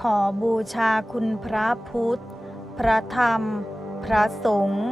ขอบูชาคุณพระพุทธ พระธรรม พระสงฆ์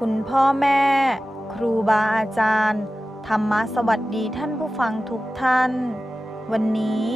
คุณพ่อแม่ ครูบาอาจารย์ ธรรมะสวัสดีท่านผู้ฟังทุกท่าน วันนี้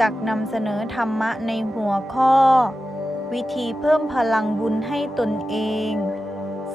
จักนำเสนอธรรมะในหัวข้อ วิธีเพิ่มพลังบุญให้ตนเอง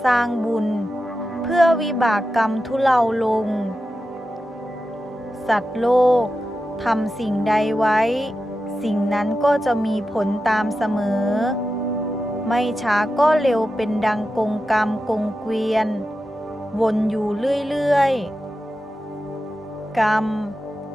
สร้างบุญ เพื่อวิบากกรรมทุเลาลง สัตว์โลกทำสิ่งใดไว้ สิ่งนั้นก็จะมีผลตามเสมอ ไม่ช้าก็เร็วเป็นดังกงกรรมกงเกวียน วนอยู่เรื่อยๆ กรรม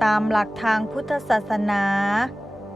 ตามหลักทางพุทธศาสนา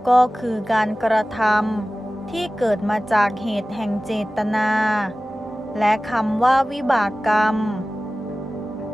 ก็คือการกระทำที่เกิดมาจากเหตุแห่งเจตนา และคำว่าวิบากกรรม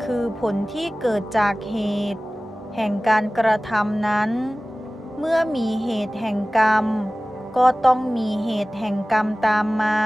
คือผลที่เกิดจากเหตุ แห่งการกระทำนั้น เมื่อมีเหตุแห่งกรรม ก็ต้องมีเหตุแห่งกรรมตามมา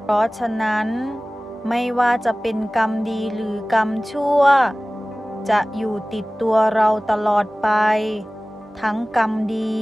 เพราะฉะนั้นไม่ว่าจะเป็นกรรมดีหรือกรรมชั่ว จะอยู่ติดตัวเราตลอดไป ทั้งกรรมดี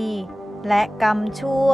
และกรรมชั่ว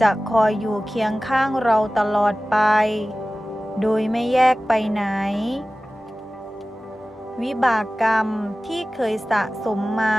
จะคอยอยู่เคียงข้างเราตลอดไป โดยไม่แยกไปไหน วิบากกรรมที่เคยสะสมมา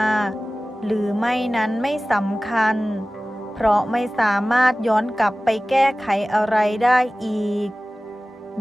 หรือไม่นั้นไม่สำคัญ เพราะไม่สามารถย้อนกลับไปแก้ไขอะไรได้อีก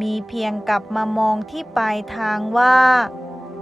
มีเพียงกลับมามองที่ปลายทางว่า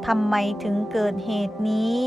ทำไมถึงเกิดเหตุนี้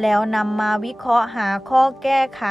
แล้วนำมาวิเคราะห์หาข้อแก้ไข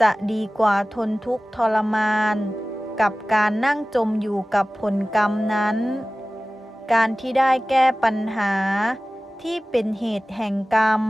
จะดีกว่าทนทุกข์ทรมาน กับการนั่งจมอยู่กับผลกรรมนั้น การที่ได้แก้ปัญหาที่เป็นเหตุแห่งกรรม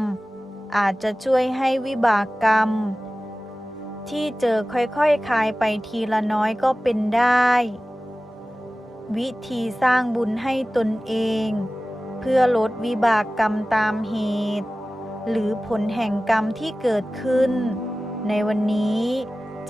อาจจะช่วยให้วิบากกรรม ที่เจอค่อยๆคลายไปทีละน้อยก็เป็นได้ วิธีสร้างบุญให้ตนเอง เพื่อลดวิบากกรรมตามเหตุ หรือผลแห่งกรรมที่เกิดขึ้น ในวันนี้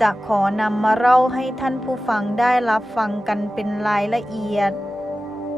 จะขอนำมาเล่าให้ท่านผู้ฟังได้รับฟังกันเป็นรายละเอียด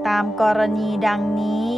ตามกรณีดังนี้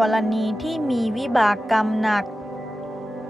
กรณีที่มีวิบากกรรมหนัก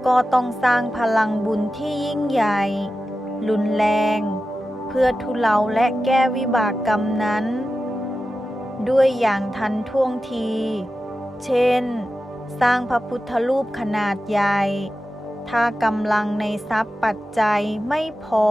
ก็ต้องสร้างพลังบุญที่ยิ่งใหญ่ รุนแรง เพื่อทุเลาและแก้วิบากกรรมนั้น ด้วยอย่างทันท่วงที เช่น สร้างพระพุทธรูปขนาดใหญ่ ถ้ากำลังในทรัพย์ปัจจัยไม่พอ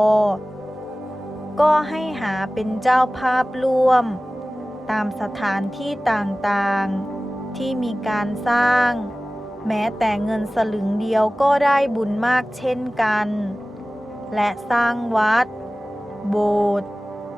ก็ให้หาเป็นเจ้าภาพร่วม ตามสถานที่ต่างๆ ที่มีการสร้าง แม้แต่เงินสลึงเดียวก็ได้บุญมากเช่นกัน และสร้างวัด โบสถ์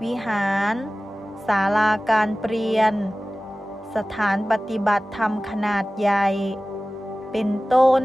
วิหารศาลาการเปลี่ยน สถานปฏิบัติธรรมขนาดใหญ่ เป็นต้น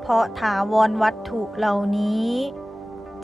เพราะถาวรวัตถุเหล่านี้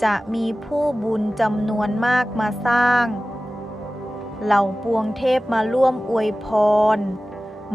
จะมีผู้บุญจำนวนมากมาสร้าง เหล่าปวงเทพมาร่วมอวยพร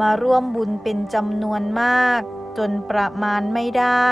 มาร่วมบุญเป็นจำนวนมาก จนประมาณไม่ได้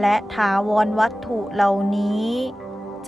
และถาวรวัตถุเหล่านี้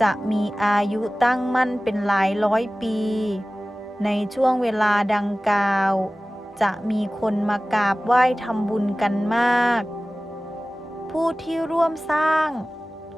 จะมีอายุตั้งมั่นเป็นหลายร้อยปี ในช่วงเวลาดังกล่าว จะมีคนมากราบไหว้ทำบุญกันมาก ผู้ที่ร่วมสร้าง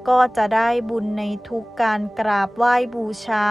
ก็จะได้บุญในทุกการกราบไหว้บูชา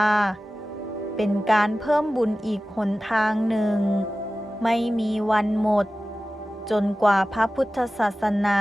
เป็นการเพิ่มบุญอีกหนทางหนึ่ง ไม่มีวันหมด จนกว่าพระพุทธศาสนา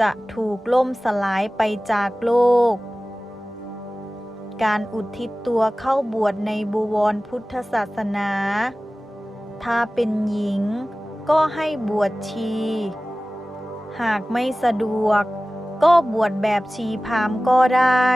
จะถูกล่มสลายไปจากโลก การอุทิศตัวเข้าบวชในบุวรพุทธศาสนา ถ้าเป็นหญิงก็ให้บวชชี หากไม่สะดวก ก็บวชแบบชีพามก็ได้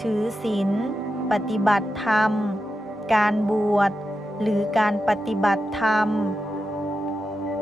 ถือศีล ปฏิบัติธรรม การบวช หรือการปฏิบัติธรรม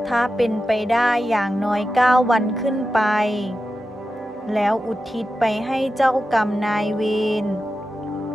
ถ้าเป็นไปได้อย่างน้อยเก้าวันขึ้นไป แล้วอุทิศไปให้เจ้ากรรมนายเวร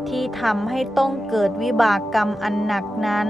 ที่ทำให้ต้องเกิดวิบากกรรมอันหนักนั้น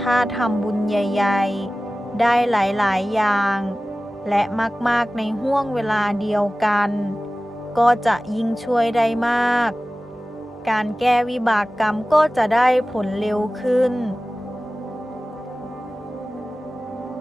ถ้าทำบุญใหญ่ ๆ ได้หลาย ๆ อย่าง และมาก ๆ ในห่วงเวลาเดียวกัน ก็จะยิ่งช่วยได้มาก การแก้วิบากกรรมก็จะได้ผลเร็วขึ้น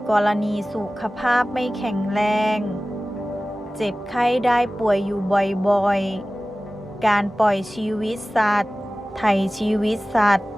กรณีสุขภาพไม่แข็งแรง เจ็บไข้ได้ป่วยอยู่บ่อยๆ การปล่อยชีวิตสัตว์ ไถ่ชีวิตสัตว์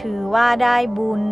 ถือว่าได้บุญ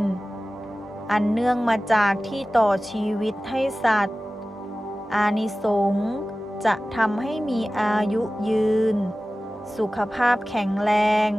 อันเนื่องมาจากที่ต่อชีวิตให้สัตว์ อานิสงส์จะทำให้มีอายุยืน สุขภาพแข็งแรง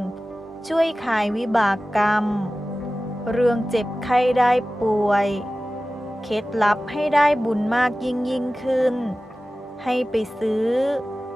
ช่วยขายวิบากกรรม เรื่องเจ็บไข้ได้ป่วย เคล็ดลับให้ได้บุญมากยิ่งยิ่งขึ้น ให้ไปซื้อ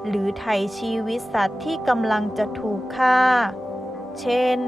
หรือไถ่ชีวิตสัตว์ที่กำลังจะถูกฆ่า เช่น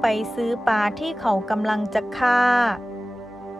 ไปซื้อปลาที่เขากำลังจะฆ่า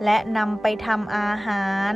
และนำไปทำอาหาร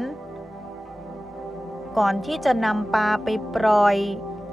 ก่อนที่จะนำปลาไปปล่อย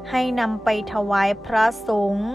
ให้นำไปถวายพระสงฆ์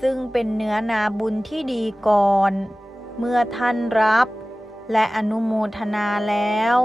ซึ่งเป็นเนื้อนาบุญที่ดีก่อน เมื่อท่านรับ และอนุโมทนาแล้ว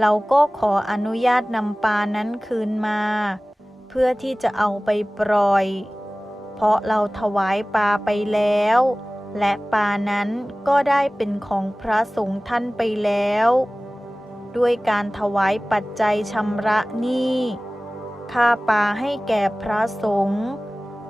เราก็ขออนุญาตนำปลานั้นคืนมา เพื่อที่จะเอาไปปล่อย เพราะเราถวายปลาไปแล้ว และปลานั้นก็ได้เป็นของพระสงฆ์ท่านไปแล้ว ด้วยการถวายปัจจัยชำระหนี้ ค่าปลาให้แก่พระสงฆ์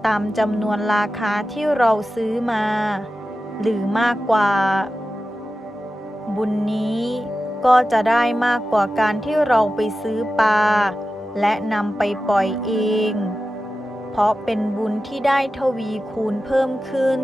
ตามจำนวนราคาที่เราซื้อมา หรือมากกว่า บุญนี้ก็จะได้มากกว่าการที่เราไปซื้อปลา และนำไปปล่อยเอง เพราะเป็นบุญที่ได้ทวีคูณเพิ่มขึ้น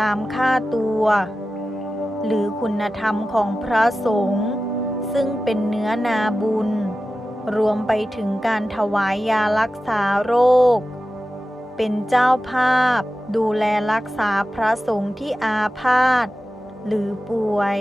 ตามค่าตัว หรือคุณธรรมของพระสงฆ์ซึ่งเป็นเนื้อนาบุญ รวมไปถึงการถวายยารักษาโรค เป็นเจ้าภาพ ดูแลรักษาพระสงฆ์ที่อาพาธหรือป่วย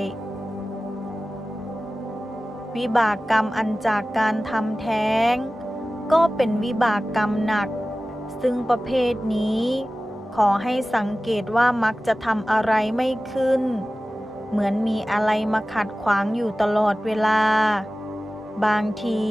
วิบากกรรมอันจากการทำแท้ง ก็เป็นวิบากกรรมหนัก ซึ่งประเภทนี้ ขอให้สังเกตว่ามักจะทำอะไรไม่ขึ้น เหมือนมีอะไรมาขัดขวางอยู่ตลอดเวลา บางที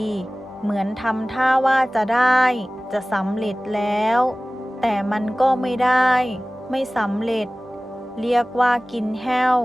เหมือนทำท่าว่าจะได้จะสำเร็จแล้ว แต่มันก็ไม่ได้ ไม่สำเร็จ เรียกว่ากินแห้ว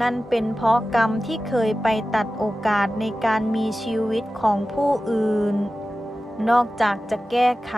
นั่นเป็นเพราะกรรมที่เคยไปตัดโอกาสในการมีชีวิตของผู้อื่น นอกจากจะแก้ไข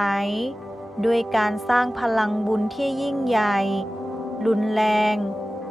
ด้วยการสร้างพลังบุญที่ยิ่งใหญ่ รุนแรง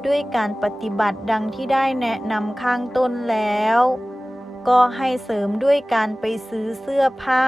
ด้วยการปฏิบัติดังที่ได้แนะนำข้างต้นแล้ว ก็ให้เสริมด้วยการไปซื้อเสื้อผ้า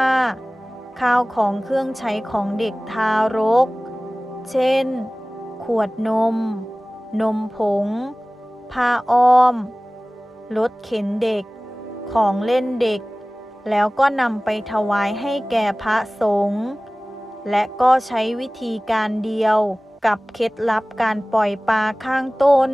ข้าวของเครื่องใช้ของเด็กทารก เช่น ขวดนม นมผง ผ้าอ้อม รถเข็นเด็ก ของเล่นเด็ก แล้วก็นำไปถวายให้แก่พระสงฆ์ และก็ใช้วิธีการเดียวกับเคล็ดลับการปล่อยปลาข้างต้น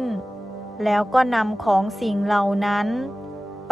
แล้วก็นำของสิ่งเหล่านั้น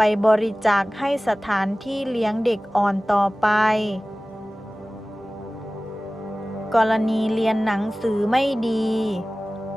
ไปบริจาคให้สถานที่เลี้ยงเด็กอ่อนต่อไป กรณีเรียนหนังสือไม่ดี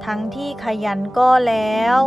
ทั้งที่ขยันก็แล้ว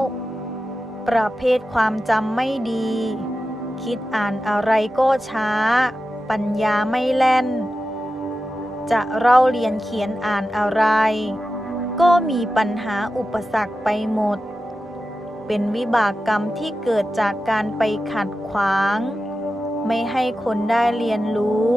ประเภทความจำไม่ดี คิดอ่านอะไรก็ช้า ปัญญาไม่แล่น จะเล่าเรียนเขียนอ่านอะไร ก็มีปัญหาอุปสรรคไปหมด เป็นวิบากกรรมที่เกิดจากการไปขัดขวาง ไม่ให้คนได้เรียนรู้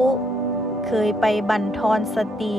เคยไปบั่นทอนสติ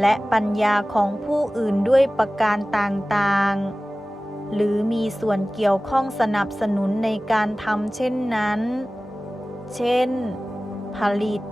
และปัญญาของผู้อื่นด้วยประการต่างๆ หรือมีส่วนเกี่ยวข้องสนับสนุนในการทำเช่นนั้น เช่น ผลิต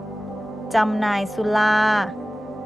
จำหน่ายสุรา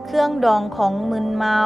เครื่องดองของมึนเมา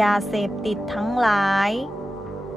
ยาเสพติดทั้งหลาย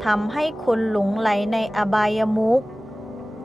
ทำให้คนหลงไหลในอบายมุข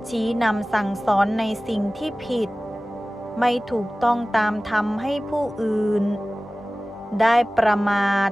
ชี้นำสั่งสอนในสิ่งที่ผิด ไม่ถูกต้องตามธรรมให้ผู้อื่น ได้ประมาท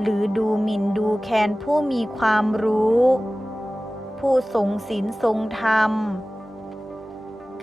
หรือดูหมิ่นดูแคลนผู้มีความรู้ ผู้ทรงศีลทรงธรรม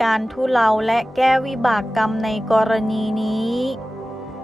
การทุเลาและแก้วิบากกรรมในกรณีนี้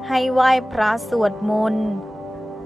ให้ไหว้พระสวดมนต์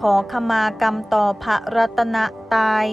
ขอขมากรรมต่อพระรัตนตรัย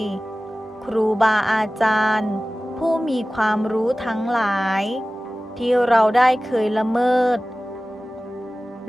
ครูบาอาจารย์ ผู้มีความรู้ทั้งหลาย ที่เราได้เคยละเมิด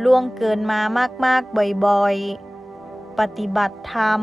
ล่วงเกินมามากๆบ่อยๆ ปฏิบัติธรรม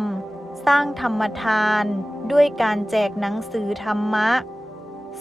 สร้างธรรมทานด้วยการแจกหนังสือธรรมะ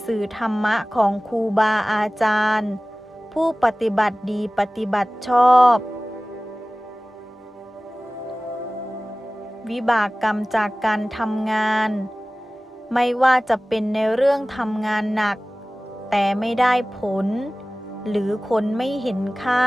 สื่อธรรมะของครูบาอาจารย์ ผู้ปฏิบัติดีปฏิบัติชอบ วิบากกรรมจากการทำงาน ไม่ว่าจะเป็นในเรื่องทำงานหนัก แต่ไม่ได้ผล หรือคนไม่เห็นค่า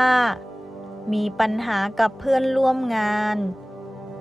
มีปัญหากับเพื่อนร่วมงาน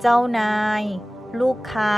เจ้านาย ลูกค้า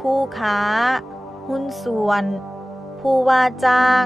คู่ค้า หุ้นส่วน ผู้ว่าจ้าง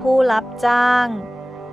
ผู้รับจ้าง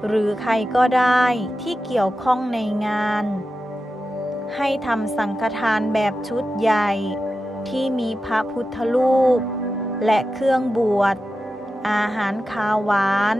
หรือใครก็ได้ที่เกี่ยวข้องในงาน ให้ทำสังฆทานแบบชุดใหญ่ ที่มีพระพุทธรูป และเครื่องบวช อาหารคาวหวาน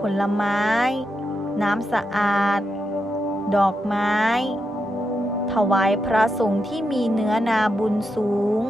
ผลไม้ น้ำสะอาด ดอกไม้ ถวายพระสงฆ์ที่มีเนื้อนาบุญสูง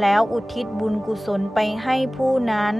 แล้วอุทิศบุญกุศลไปให้ผู้นั้น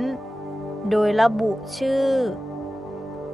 โดยระบุชื่อ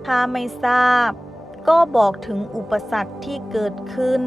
ถ้าไม่ทราบ ก็บอกถึงอุปสรรคที่เกิดขึ้น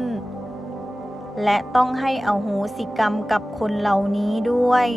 และต้องให้อโหสิกรรมกับคนเหล่านี้ด้วย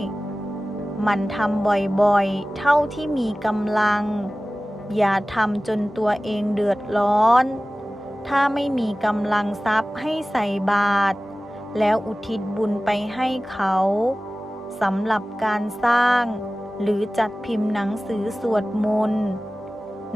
มันทำบ่อยๆ เท่าที่มีกำลัง อย่าทำจนตัวเองเดือดร้อน ถ้าไม่มีกำลังทรัพย์ให้ใส่บาตรแล้วอุทิศบุญไปให้เขาสำหรับการสร้าง หรือจัดพิมพ์หนังสือสวดมนต์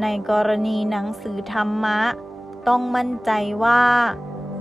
ในกรณีหนังสือธรรมะ ต้องมั่นใจว่า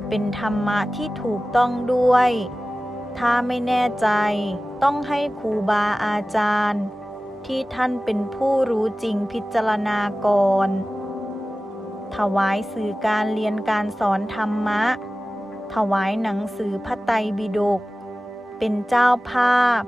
เป็นธรรมะที่ถูกต้องด้วย ถ้าไม่แน่ใจต้องให้ครูบาอาจารย์ ที่ท่านเป็นผู้รู้จริงพิจารณาก่อนถวายสื่อการเรียนการสอนธรรมะ ถวายหนังสือพระไตรปิฎก เป็นเจ้าภาพ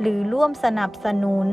หรือร่วมสนับสนุน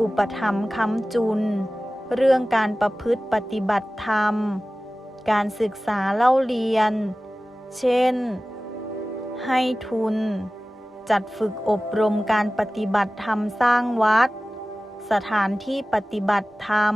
อุปถัมคำจุน เรื่องการประพฤติปฏิบัติธรรม การศึกษาเล่าเรียน เช่น ให้ทุน จัดฝึกอบรมการปฏิบัติธรรมสร้างวัด สถานที่ปฏิบัติธรรม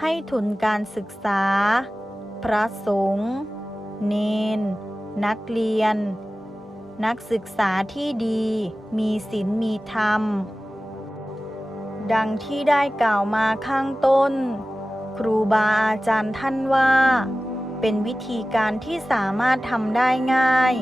ให้ทุนการศึกษา พระสงฆ์เนน นักเรียน นักศึกษาที่ดี มีศีลมีธรรม ดังที่ได้กล่าวมาข้างต้น ครูบาอาจารย์ท่านว่า เป็นวิธีการที่สามารถทำได้ง่าย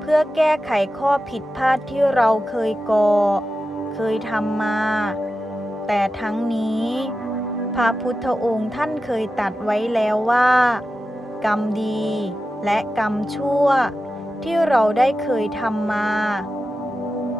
เพื่อแก้ไขข้อผิดพลาดที่เราเคยก่อ เคยทำมา แต่ทั้งนี้ พระพุทธองค์ท่านเคยตัดไว้แล้วว่า กรรมดีและกรรมชั่ว ที่เราได้เคยทำมา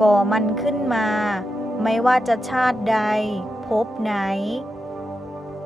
ก่อมันขึ้นมา ไม่ว่าจะชาติใดพบไหน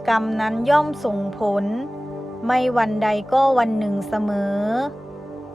กรรมนั้นย่อมส่งผล ไม่วันใดก็วันหนึ่งเสมอ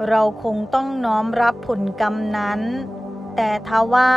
เราคงต้องน้อมรับผลกรรมนั้น แต่ทว่า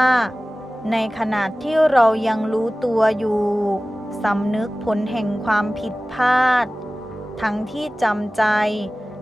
ในขณะที่เรายังรู้ตัวอยู่สำนึกผลแห่งความผิดพลาด ทั้งที่จำใจ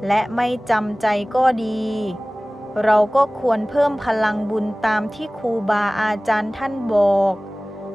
และไม่จำใจก็ดี เราก็ควรเพิ่มพลังบุญตามที่ครูบาอาจารย์ท่านบอก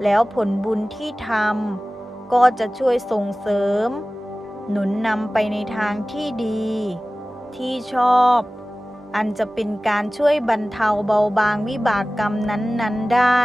แล้วผลบุญที่ทำก็จะช่วยส่งเสริม หนุนนำไปในทางที่ดี ที่ชอบ อันจะเป็นการช่วยบรรเทาเบาบางวิบากกรรมนั้นๆได้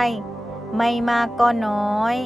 ไม่มากก็น้อย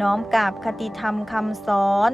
น้อมกราบคติธรรมคำสอน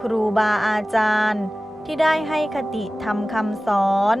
ครูบาอาจารย์ ที่ได้ให้คติธรรมคำสอน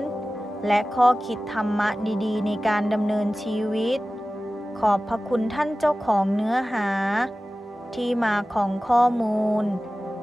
และข้อคิดธรรมะดีๆ ในการดำเนินชีวิต ขอบพระคุณท่านเจ้าของเนื้อหา ที่มาของข้อมูล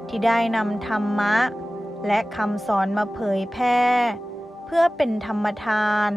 ที่ได้นำธรรมะ และคำสอนมาเผยแพร่ เพื่อเป็นธรรมทาน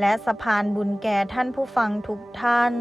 และสะพานบุญแก่ท่านผู้ฟังทุกท่าน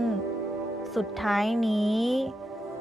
สุดท้ายนี้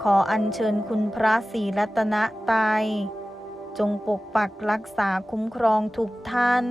ขออัญเชิญคุณพระศรีรัตนตรัยจงปกปักรักษาคุ้มครองทุกท่าน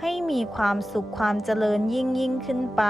ให้มีความสุขความเจริญยิ่งยิ่งขึ้นไป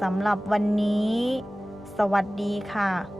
สำหรับวันนี้ สวัสดีค่ะ